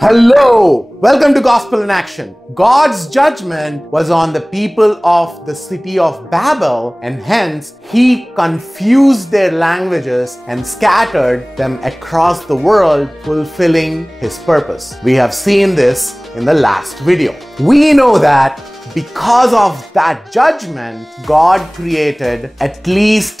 Hello! Welcome to Gospel in Action. God's judgment was on the people of the city of Babel, and hence he confused their languages and scattered them across the world, fulfilling his purpose. We have seen this in the last video. We know that because of that judgment, God created at least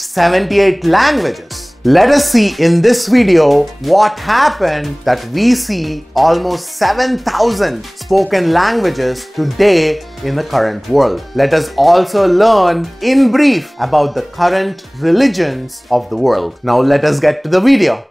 78 languages. Let us see in this video what happened that we see almost 7,000 spoken languages today in the current world. Let us also learn in brief about the current religions of the world. Now let us get to the video.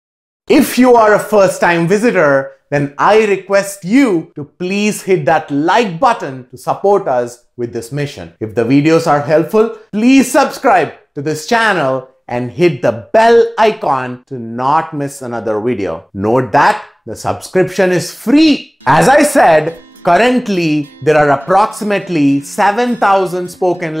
If you are a first time visitor, then I request you to please hit that like button to support us with this mission. If the videos are helpful, please subscribe to this channel and hit the bell icon to not miss another video. Note that the subscription is free. As I said, Currently, there are approximately 7,000 spoken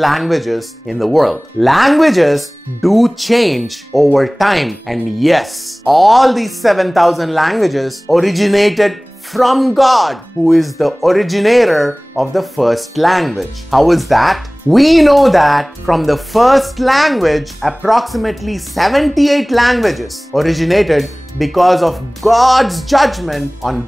languages in the world. Languages do change over time and yes, all these 7,000 languages originated from God, who is the originator of the first language. How is that? We know that from the first language, approximately 78 languages originated because of God's judgment on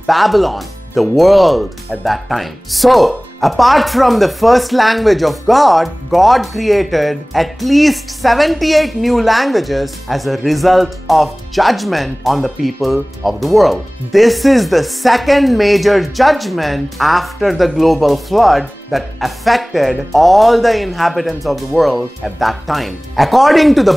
Babylon the world at that time. So, apart from the first language of God, God created at least 78 new languages as a result of judgment on the people of the world. This is the second major judgment after the global flood that affected all the inhabitants of the world at that time. According to the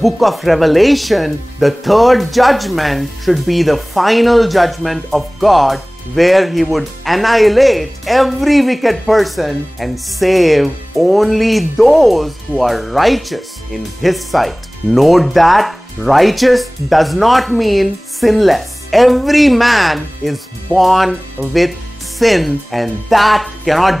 book of Revelation, the third judgment should be the final judgment of God where he would annihilate every wicked person and save only those who are righteous in his sight. Note that righteous does not mean sinless. Every man is born with sin and that cannot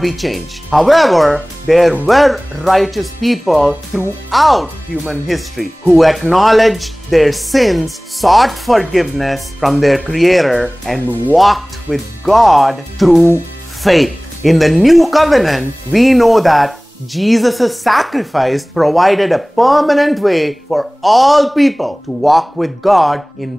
be changed. However, there were righteous people throughout human history who acknowledged their sins, sought forgiveness from their Creator, and walked with God through faith. In the new covenant, we know that Jesus' sacrifice provided a permanent way for all people to walk with God in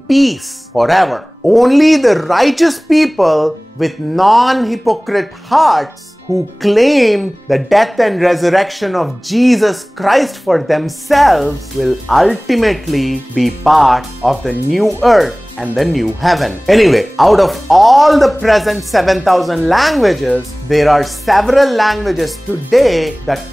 peace forever. Only the righteous people with non hypocrite hearts who claim the death and resurrection of Jesus Christ for themselves will ultimately be part of the new earth and the new heaven. Anyway, out of all the present 7,000 languages, there are several languages today that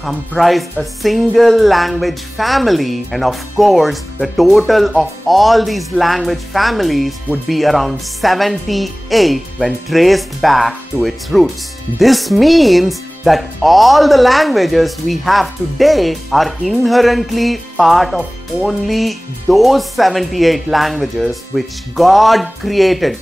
comprise a single language family. And of course, the total of all these language families would be around 78 when traced back to its roots. This means that all the languages we have today are inherently part of only those 78 languages which God created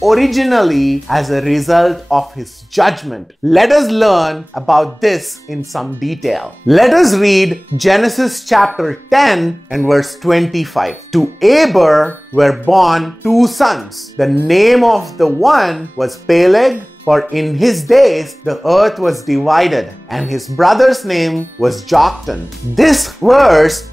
originally as a result of His judgment. Let us learn about this in some detail. Let us read Genesis chapter 10 and verse 25. To Eber were born two sons. The name of the one was Peleg for in his days the earth was divided, and his brother's name was Joktan. This verse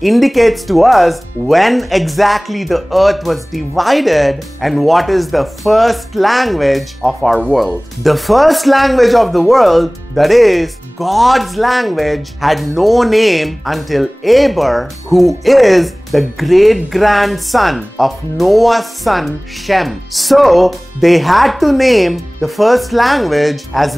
indicates to us when exactly the earth was divided and what is the first language of our world. The first language of the world, that is, God's language, had no name until Eber, who is the great grandson of Noah's son Shem. So they had to name the first language as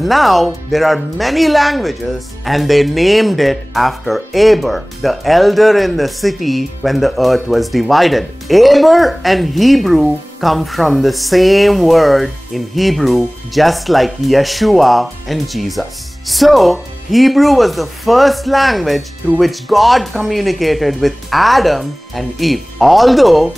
now there are many languages and they named it after Eber, the elder in the city when the earth was divided. Eber and Hebrew come from the same word in Hebrew, just like Yeshua and Jesus. So Hebrew was the first language through which God communicated with Adam and Eve. Although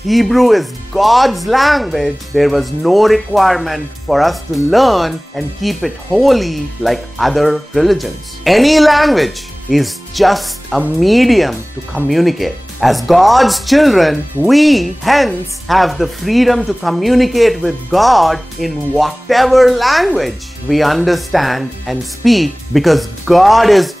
Hebrew is God's language, there was no requirement for us to learn and keep it holy like other religions. Any language is just a medium to communicate. As God's children, we hence have the freedom to communicate with God in whatever language we understand and speak because God is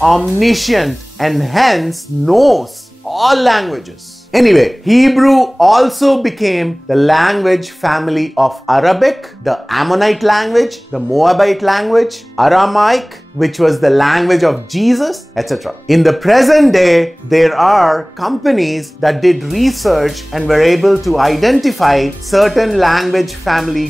omniscient and hence knows all languages. Anyway, Hebrew also became the language family of Arabic, the Ammonite language, the Moabite language, Aramaic, which was the language of Jesus, etc. In the present day, there are companies that did research and were able to identify certain language family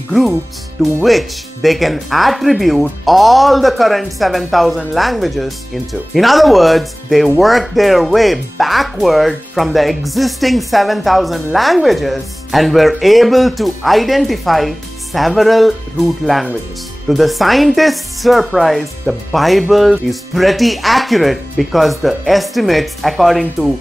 groups to which they can attribute all the current 7,000 languages into. In other words, they work their way backward from the existing 7,000 languages and were able to identify several root languages. To the scientist's surprise, the Bible is pretty accurate because the estimates according to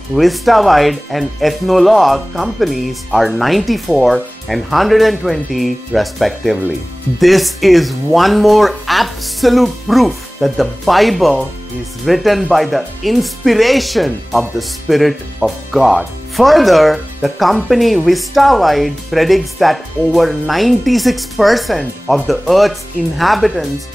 VistaWide and Ethnologue companies are 94 and 120 respectively. This is one more absolute proof that the Bible is written by the inspiration of the Spirit of God. Further, the company VistaWide predicts that over 96% of the Earth's inhabitants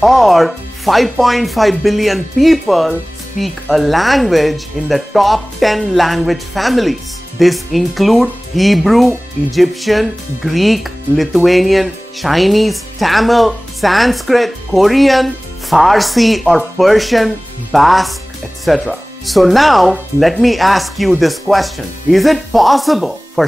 or 5.5 billion people speak a language in the top 10 language families. This include Hebrew, Egyptian, Greek, Lithuanian, Chinese, Tamil, Sanskrit, Korean, Farsi or Persian, Basque, etc. So now let me ask you this question. Is it possible for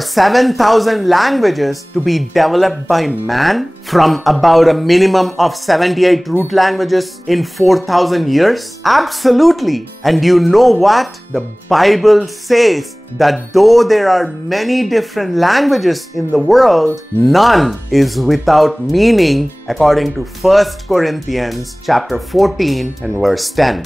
7,000 languages to be developed by man from about a minimum of 78 root languages in 4,000 years? Absolutely. And you know what? The Bible says that though there are many different languages in the world, none is without meaning according to 1 Corinthians chapter 14 and verse 10.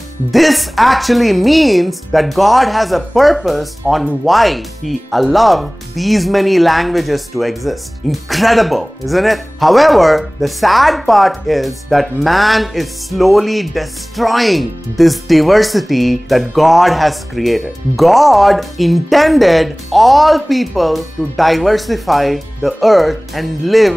This actually means that God has a purpose on why he allowed these many languages to exist. Incredible, isn't it? However, the sad part is that man is slowly destroying this diversity that God has created. God intended all people to diversify the earth and live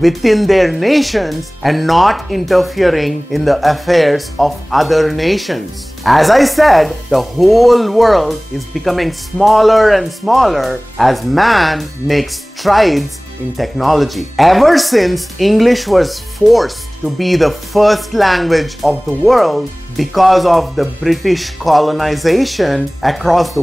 within their nations and not interfering in the affairs of other nations. As I said, the whole world is becoming smaller and smaller as man makes strides in technology. Ever since English was forced to be the first language of the world, because of the British colonization across the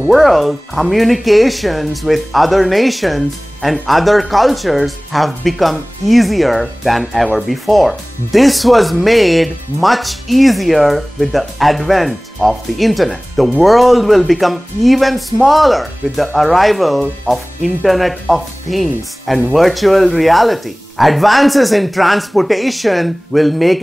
world, communications with other nations and other cultures have become easier than ever before. This was made much easier with the advent of the internet. The world will become even smaller with the arrival of Internet of Things and virtual reality. Advances in transportation will make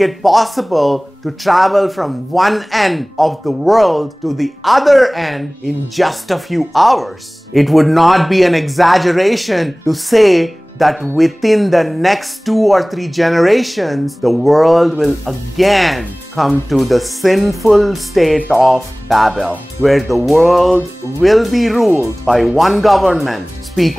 it possible to travel from one end of the world to the other end in just a few hours. It would not be an exaggeration to say that within the next two or three generations, the world will again come to the sinful state of Babel, where the world will be ruled by one government speak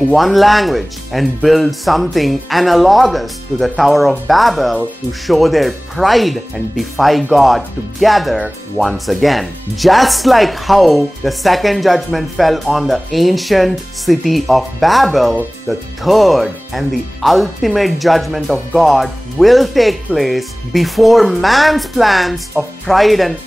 one language and build something analogous to the Tower of Babel to show their pride and defy God together once again. Just like how the second judgment fell on the ancient city of Babel, the third and the ultimate judgment of God will take place before man's plans of pride and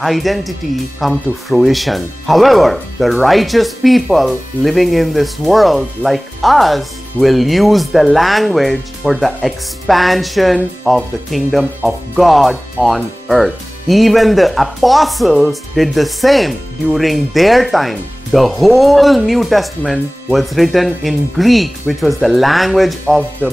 identity come to fruition. However, the righteous people living in this world, like us, will use the language for the expansion of the kingdom of God on earth. Even the apostles did the same during their time. The whole New Testament was written in Greek, which was the language of the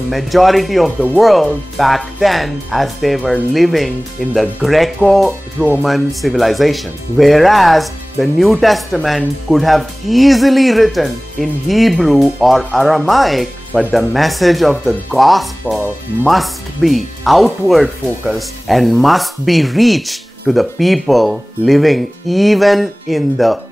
majority of the world back then as they were living in the Greco Roman civilization. Whereas the New Testament could have easily written in Hebrew or Aramaic, but the message of the gospel must be outward focused and must be reached to the people living even in the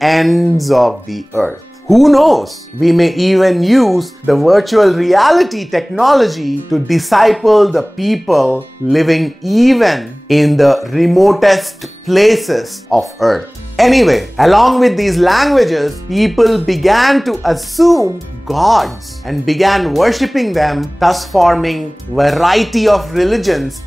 ends of the earth. Who knows? We may even use the virtual reality technology to disciple the people living even in the remotest places of earth. Anyway, along with these languages, people began to assume gods and began worshipping them, thus forming variety of religions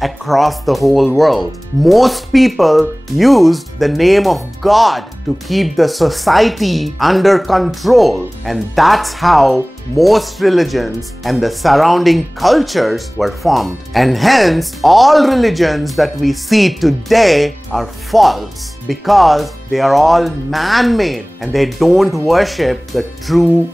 across the whole world. Most people used the name of God to keep the society under control and that's how most religions and the surrounding cultures were formed. And hence, all religions that we see today are false because they are all man made and they don't worship the true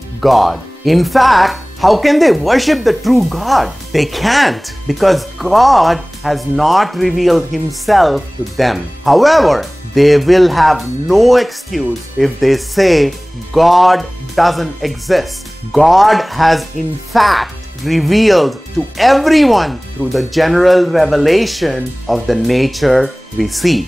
God. In fact, how can they worship the true God? They can't because God has not revealed himself to them. However, they will have no excuse if they say God doesn't exist. God has in fact revealed to everyone through the general revelation of the nature we see.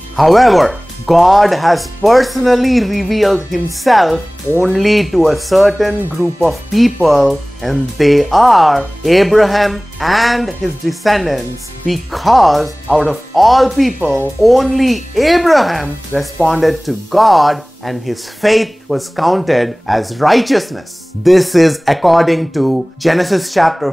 However, God has personally revealed himself only to a certain group of people and they are Abraham and his descendants because out of all people only Abraham responded to God and his faith was counted as righteousness. This is according to Genesis chapter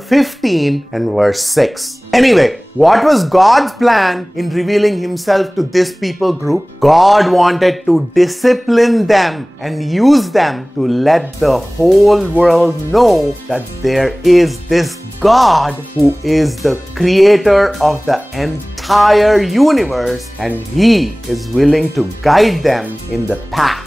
15 and verse 6. Anyway, what was God's plan in revealing himself to this people group? God wanted to discipline them and use them to let the whole world know that there is this God who is the creator of the entire universe and he is willing to guide them in the path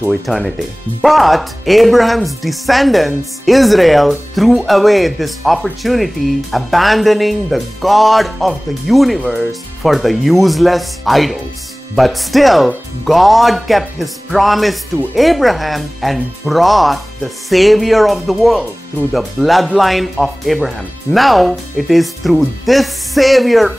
to eternity. But Abraham's descendants, Israel, threw away this opportunity, abandoning the God of the universe for the useless idols. But still, God kept his promise to Abraham and brought the Savior of the world through the bloodline of Abraham. Now, it is through this Savior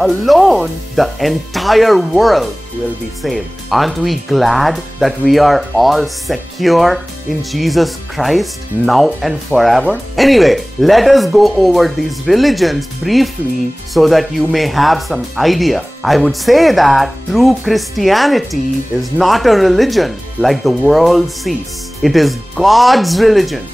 alone the entire world will be saved. Aren't we glad that we are all secure in Jesus Christ now and forever? Anyway, let us go over these religions briefly so that you may have some idea. I would say that true Christianity is not a religion like the world sees. It is God's religion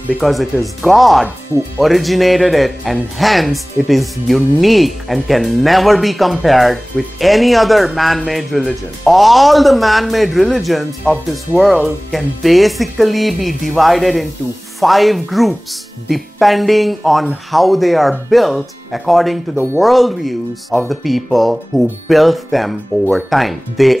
because it is God who originated it and hence it is unique and can never be compared with any other man-made religion. All the man-made religions of this world can basically be divided into five groups depending on how they are built according to the worldviews of the people who built them over time. They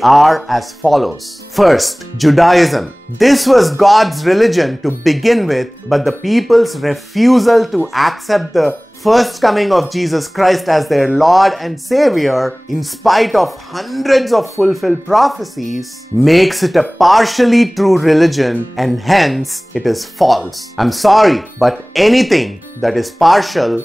are as follows. First, Judaism. This was God's religion to begin with, but the people's refusal to accept the first coming of Jesus Christ as their Lord and Savior, in spite of hundreds of fulfilled prophecies, makes it a partially true religion and hence it is false. I'm sorry, but anything that is partial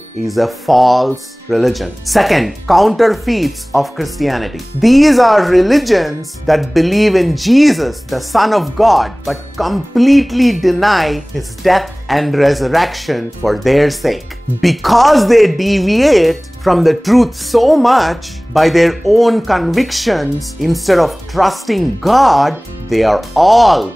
is a false religion. Second, counterfeits of Christianity. These are religions that believe in Jesus, the Son of God, but completely deny his death and resurrection for their sake. Because they deviate from the truth so much by their own convictions instead of trusting God, they are all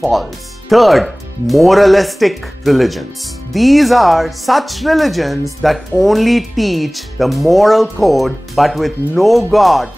false. Third, moralistic religions. These are such religions that only teach the moral code but with no God.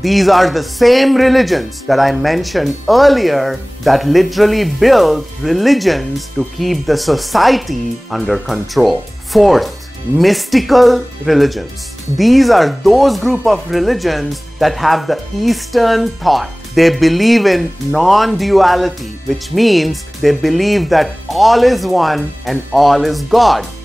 These are the same religions that I mentioned earlier that literally build religions to keep the society under control. Fourth, mystical religions. These are those group of religions that have the Eastern thought they believe in non duality, which means they believe that all is one and all is God.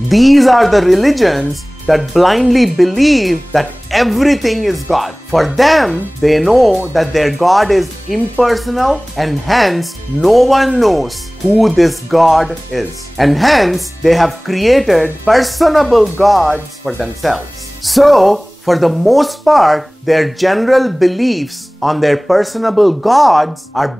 These are the religions that blindly believe that everything is God. For them, they know that their God is impersonal and hence no one knows who this God is. And hence they have created personable gods for themselves. So, for the most part, their general beliefs on their personable gods are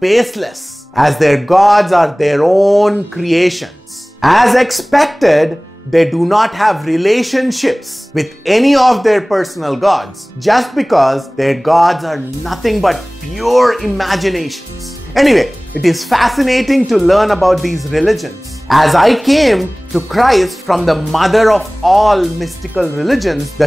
baseless, as their gods are their own creations. As expected, they do not have relationships with any of their personal gods just because their gods are nothing but pure imaginations. Anyway, it is fascinating to learn about these religions. As I came to Christ from the mother of all mystical religions, the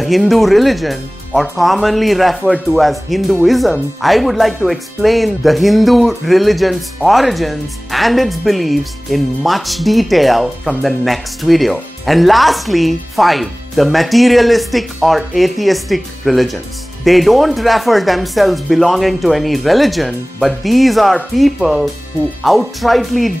Hindu religion, or commonly referred to as Hinduism, I would like to explain the Hindu religion's origins and its beliefs in much detail from the next video. And lastly, 5. The materialistic or atheistic religions. They don't refer themselves belonging to any religion, but these are people who outrightly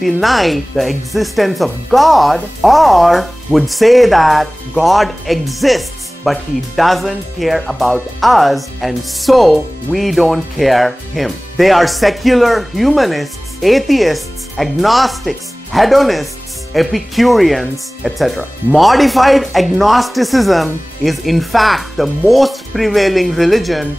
deny the existence of God or would say that God exists, but he doesn't care about us, and so we don't care him. They are secular humanists, atheists, agnostics, hedonists, Epicureans, etc. Modified agnosticism is in fact the most prevailing religion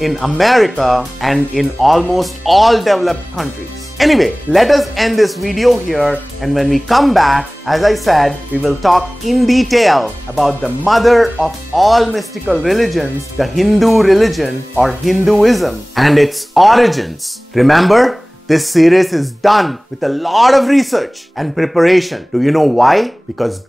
in America and in almost all developed countries. Anyway, let us end this video here and when we come back, as I said, we will talk in detail about the mother of all mystical religions, the Hindu religion or Hinduism and its origins. Remember, this series is done with a lot of research and preparation. Do you know why? Because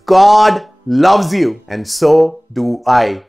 God loves you and so do I.